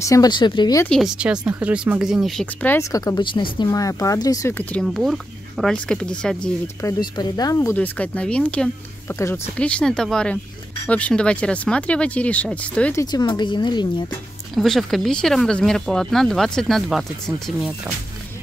Всем большой привет! Я сейчас нахожусь в магазине Fix Price, как обычно снимаю по адресу Екатеринбург, Уральская 59. Пройдусь по рядам, буду искать новинки, покажу цикличные товары. В общем, давайте рассматривать и решать, стоит идти в магазин или нет. Вышивка бисером, размер полотна 20 на 20 сантиметров.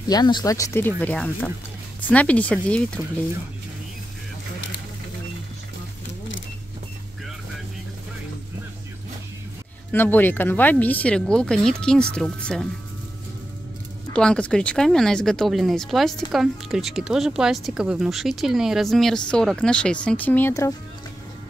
Я нашла 4 варианта. Цена 59 рублей. В наборе канва, бисер, иголка, нитки, инструкция. Планка с крючками, она изготовлена из пластика. Крючки тоже пластиковые, внушительные. Размер 40 на 6 сантиметров.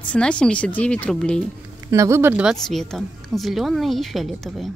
Цена 79 рублей. На выбор два цвета. Зеленые и фиолетовые.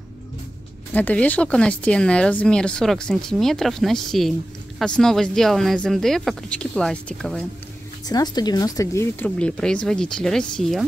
Это вешалка настенная, размер 40 сантиметров на 7. Основа сделана из МДФ, а крючки пластиковые. Цена 199 рублей. Производитель Россия.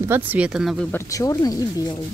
Два цвета на выбор, черный и белый.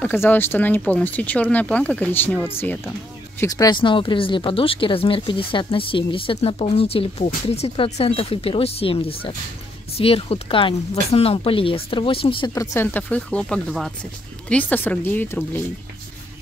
Оказалось, что она не полностью черная, планка коричневого цвета. Фикс прайс снова привезли подушки, размер 50 на 70, наполнитель пух 30% и перо 70. Сверху ткань, в основном полиэстер 80% и хлопок 20. 349 рублей.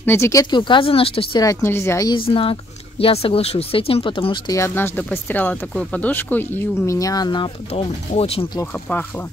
На этикетке указано, что стирать нельзя, есть знак. Я соглашусь с этим, потому что я однажды постирала такую подушку, и у меня она потом очень плохо пахла.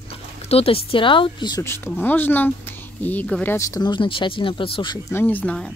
Кто-то стирал, пишут, что можно, и говорят, что нужно тщательно просушить, но не знаю.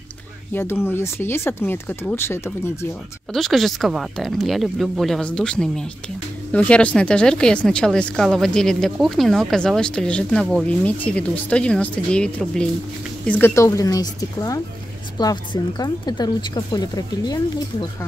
Я думаю, если есть отметка, то лучше этого не делать. Подушка жестковатая. Я люблю более воздушные, мягкие. Двухъярусная этажерка я сначала искала в отделе для кухни, но оказалось, что лежит на Вове. Имейте в виду, 199 рублей. Изготовлена из стекла, сплав цинка. Это ручка, полипропилен и ПВХ.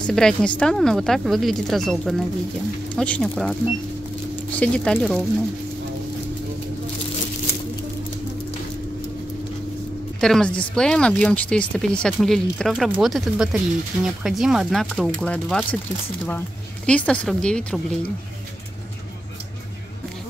Собирать не стану, но вот так выглядит разобранное виде. Очень аккуратно. Все детали ровные. Термос с дисплеем, объем 450 мл, работает от батарейки. Необходима одна круглая, 20-32. 349 рублей.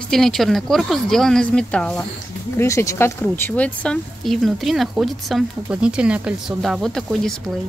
Стильный черный корпус сделан из металла. Крышечка откручивается и внутри находится уплотнительное кольцо. Да, вот такой дисплей.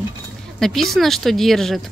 Написано, что держит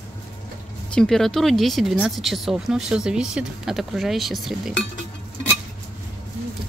температуру 10-12 часов. Но все зависит от окружающей среды.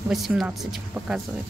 18 показывает.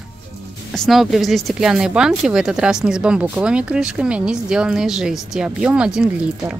Снова привезли стеклянные банки, в этот раз не с бамбуковыми крышками, они сделаны из жести. Объем 1 литр.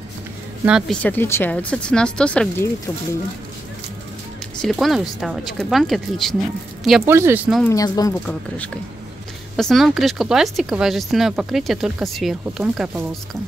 Надписи отличаются, цена 149 рублей. Силиконовой вставочкой. Банки отличные. Я пользуюсь, но у меня с бамбуковой крышкой. В основном крышка пластиковая, жестяное покрытие только сверху, тонкая полоска.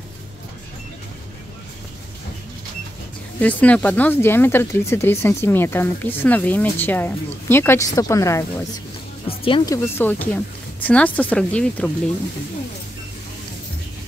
Жестяной поднос, диаметр 33 сантиметра. Написано время чая. Мне качество понравилось. И стенки высокие. Цена 149 рублей.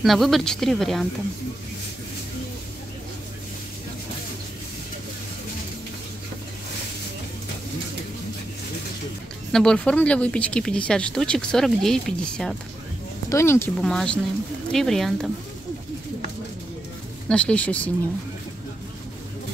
На выбор 4 варианта. Набор форм для выпечки 50 штучек 49,50. Тоненькие бумажные. Три варианта. Нашли еще синюю.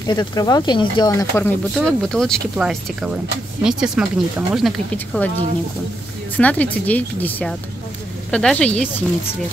Это открывалки, они сделаны в форме бутылок, бутылочки пластиковые. Вместе с магнитом. Можно крепить к холодильнику. Цена 39,50. В есть синий цвет.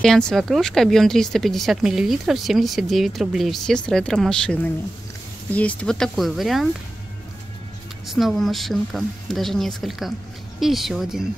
Фаянсовая кружка, объем 350 мл, 79 рублей. Все с ретро-машинами. Есть вот такой вариант. Снова машинка, даже несколько. И еще один.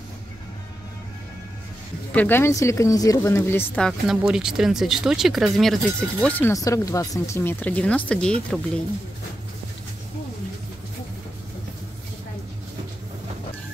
Пергамент силиконизированный в листах. В наборе 14 штучек, размер 38 на 42 сантиметра, 99 рублей.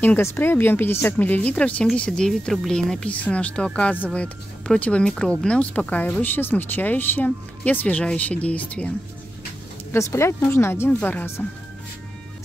Ингоспрей объем 50 мл 79 рублей. Написано, что оказывает противомикробное, успокаивающее, смягчающее и освежающее действие. Распылять нужно один-два раза.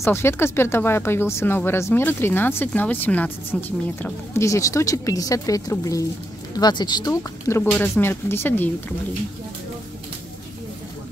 Салфетка спиртовая появился новый размер 13 на 18 сантиметров. 10 штучек 55 рублей. 20 штук, другой размер 59 рублей.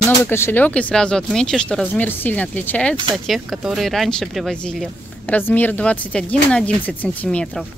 Новый кошелек и сразу отмечу, что размер сильно отличается от тех, которые раньше привозили размер 21 на 11 сантиметров.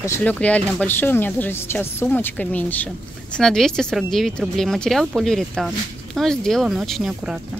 Кошелек реально большой, у меня даже сейчас сумочка меньше. Цена 249 рублей. Материал полиуретан, но сделан очень аккуратно.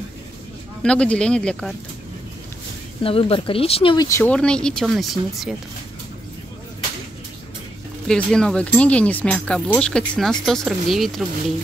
Много делений для карт. На выбор коричневый, черный и темно-синий цвет. Привезли новые книги, они с мягкой обложкой, цена 149 рублей.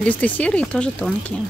Листы серые, тоже тонкие.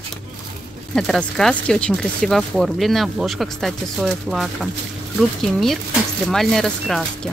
Это раскраски, очень красиво оформлены. Обложка, кстати, соев лака. Рубки мир, экстремальные раскраски.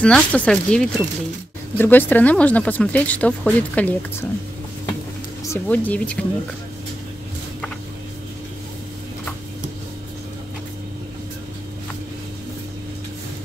Цена 149 рублей. С другой стороны можно посмотреть, что входит в коллекцию. Всего 9 книг.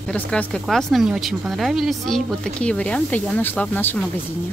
Раскраска классная, мне очень понравились. И вот такие варианты я нашла в нашем магазине.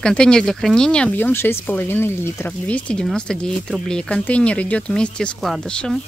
Контейнер для хранения объем 6,5 литров, 299 рублей. Контейнер идет вместе с вкладышем.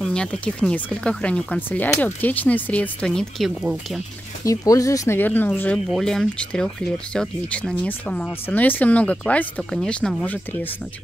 У меня таких несколько. Храню канцелярию, аптечные средства, нитки, иголки. И пользуюсь, наверное, уже более 4 лет. Все отлично, не сломался. Но если много класть, то, конечно, может треснуть.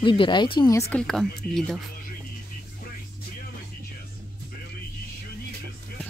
Выбирайте несколько видов.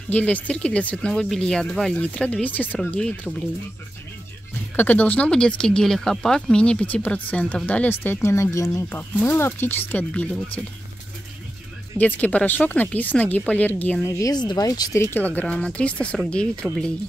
Гель для стирки для цветного белья 2 литра, 249 рублей. Как и должно быть, детский гель Хапав менее 5%. Далее стоит неногенный пав. Мыло, оптический отбеливатель. Детский порошок написано гипоаллергенный. Вес 2,4 кг, 349 рублей.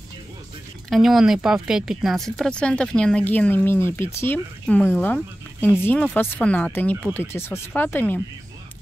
Анионный ПАВ 5-15%, неоногенный менее 5, мыло, энзимы, фосфонаты. Не путайте с фосфатами.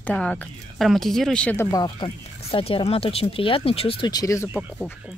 Так, ароматизирующая добавка. Кстати, аромат очень приятный, чувствую через упаковку.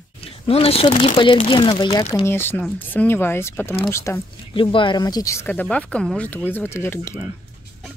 Ну, насчет гипоаллергенного я, конечно, сомневаюсь, потому что любая ароматическая добавка может вызвать аллергию.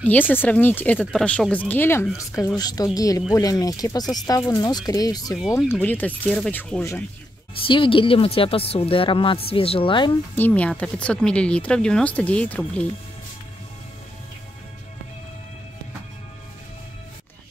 Если сравнить этот порошок с гелем, скажу, что гель более мягкий по составу, но, скорее всего, будет отстирывать хуже. Сив гель для мытья посуды, аромат свежий лайм и мята, 500 мл, 99 рублей.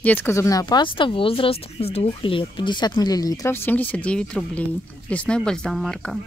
Детская зубная паста, возраст с 2 лет, 50 мл, 79 рублей. Лесной бальзам марка.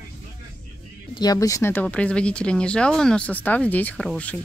Я обычно этого производителя не жалую, но состав здесь хороший.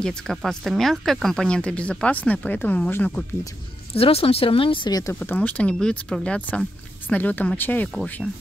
Детская паста мягкая, компоненты безопасные, поэтому можно купить. Взрослым все равно не советую, потому что не будет справляться с налетом моча и кофе.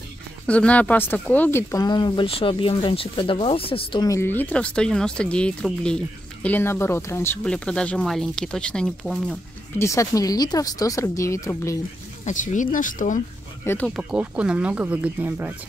Зубная паста Colgate, по-моему, большой объем раньше продавался, 100 мл, 199 рублей. Или наоборот, раньше были продажи маленькие, точно не помню. 50 мл 149 рублей. Очевидно, что эту упаковку намного выгоднее брать.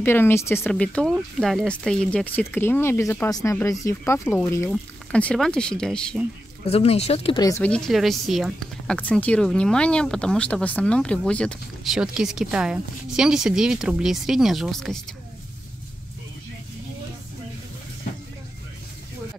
На первом месте сорбитол, далее стоит диоксид кремния, безопасный абразив, пафлоурил, консерванты щадящие. Зубные щетки производителя Россия. Акцентирую внимание, потому что в основном привозят щетки из Китая. 79 рублей, средняя жесткость.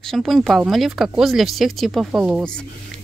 Шампунь Palmolive, кокос для всех типов волос.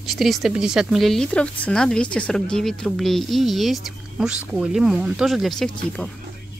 450 миллилитров, цена 249 рублей. И есть мужской лимон, тоже для всех типов.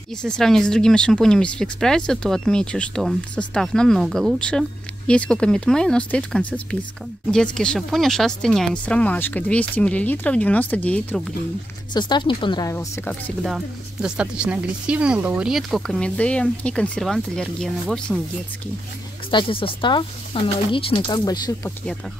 Если сравнивать с другими шампунями с фикс прайса, то отмечу, что состав намного лучше. Есть Кокомит Мэй, но стоит в конце списка. Детский шампунь Ушастый нянь с ромашкой 200 мл 99 рублей. Состав не понравился, как всегда. Достаточно агрессивный, лаурет, кокомидея и консервант аллергены, вовсе не детский. Кстати, состав аналогичный, как в больших пакетах.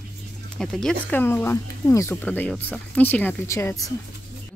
Это детское мыло. Внизу продается. Не сильно отличается.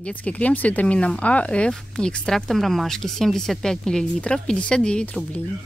Детский крем с витамином А, Ф и экстрактом ромашки. 75 мл, 59 рублей.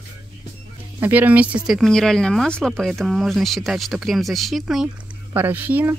На первом месте стоит минеральное масло, поэтому можно считать, что крем защитный, парафин,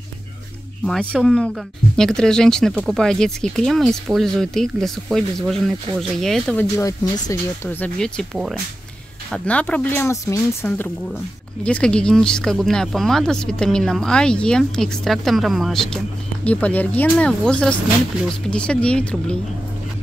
масел много. Некоторые женщины, покупая детские кремы, используют их для сухой обезвоженной кожи. Я этого делать не советую, забьете поры. Одна проблема сменится на другую. Детская гигиеническая губная помада с витамином А, Е экстрактом ромашки. Гипоаллергенная, возраст 0+, 59 рублей.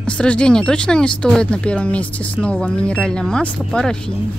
С рождения точно не стоит. На первом месте снова минеральное масло, парафин.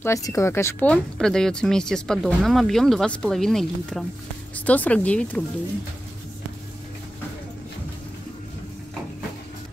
Пластиковое кашпо продается вместе с поддоном, объем 2,5 литра. 149 рублей.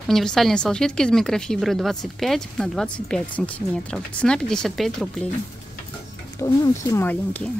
Универсальные салфетки из микрофибры 25 на 25 сантиметров. Цена 55 рублей. Тоненькие, маленькие.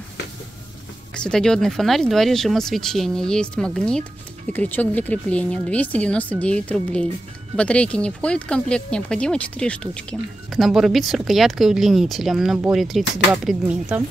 Светодиодный фонарь, два режима свечения. Есть магнит и крючок для крепления. 299 рублей. Батарейки не входит в комплект, необходимо 4 штучки. К набору бит с рукояткой и удлинителем. В наборе 32 предмета.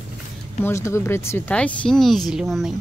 Можно выбрать цвета синий и зеленый.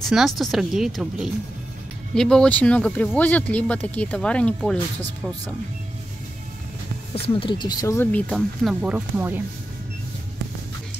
Цена 149 рублей. Либо очень много привозят, либо такие товары не пользуются спросом. Посмотрите, все забито. Наборов море.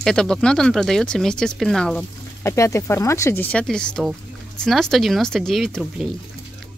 Это блокнот, он продается вместе с пеналом. А пятый формат 60 листов. Цена 199 рублей.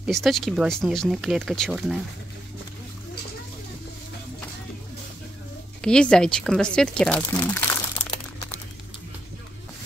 Листочки белоснежные, клетка черная. Есть зайчиком, расцветки разные.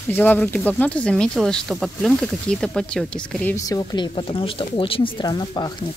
Взяла в руки блокнот и заметила, что под пленкой какие-то потеки. Скорее всего клей, потому что очень странно пахнет.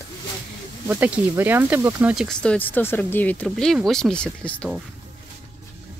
Вот такие варианты. Блокнотик стоит 149 рублей, 80 листов.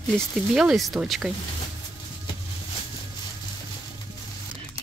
Листы белые с точкой.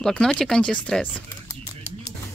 Блокнотик антистресс.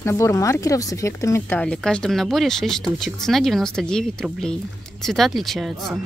Набор маркеров с эффектом металлик. В каждом наборе 6 штучек. Цена 99 рублей. Цвета отличаются.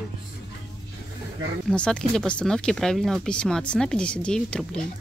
Насадки для постановки правильного письма. Цена 59 рублей.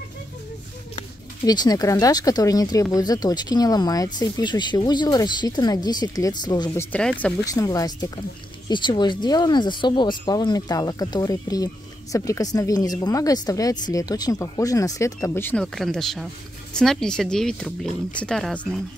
Вечный карандаш, который не требует заточки, не ломается, и пишущий узел рассчитан на 10 лет службы, стирается обычным пластиком, из чего сделан из особого сплава металла, который при соприкосновении с бумагой оставляет след, очень похожий на след от обычного карандаша. Цена 59 рублей, цвета разные.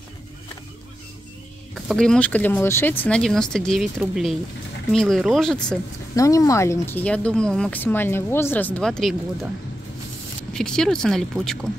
Погремушка для малышей, цена 99 рублей. Милые рожицы, но не маленькие, я думаю, максимальный возраст 2-3 года. Фиксируется на липучку.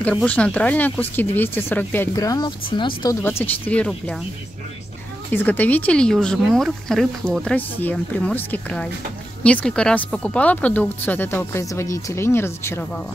Горбуша натуральная, куски 245 граммов, цена 124 рубля. Изготовитель Южмур, Рыбфлот, Россия, Приморский край. Несколько раз покупала продукцию от этого производителя и не разочаровала.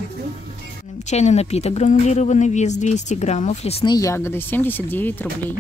Чайный напиток гранулированный, вес 200 граммов, лесные ягоды, 79 рублей.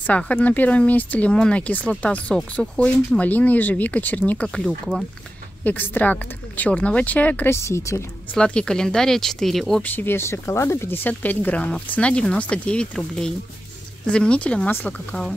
Сахар на первом месте, лимонная кислота, сок сухой, малина, ежевика, черника, клюква. Экстракт черного чая, краситель. Сладкий календарь 4, общий вес шоколада 55 граммов, цена 99 рублей. Заменителем масла какао.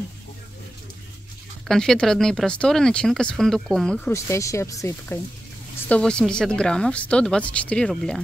Конфеты «Родные просторы», начинка с фундуком и хрустящей обсыпкой. 180 граммов, 124 рубля.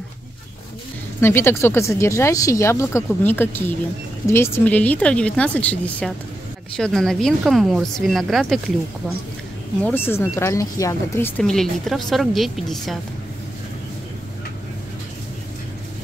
Напиток сокосодержащий, яблоко, клубника, киви. 200 миллилитров, 19,60. Еще одна новинка, морс, виноград и клюква. Морс из натуральных ягод. 300 миллилитров, 49,50.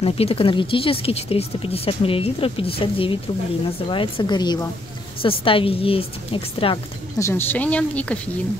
Напиток энергетический, 450 мл, 59 рублей. Называется «Горилла». В составе есть экстракт женьшеня и кофеин.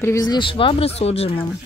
Привезли швабры с отжимом,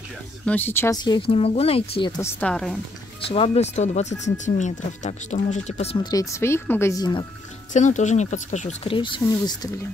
но сейчас я их не могу найти, это старые. Швабры 120 сантиметров, так что можете посмотреть в своих магазинах. Цену тоже не подскажу, скорее всего не выставили.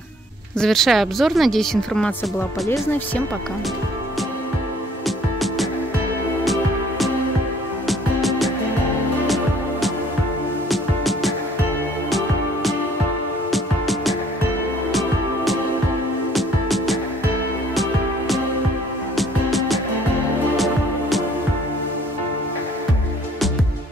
Завершая обзор, надеюсь информация была полезной. Всем пока!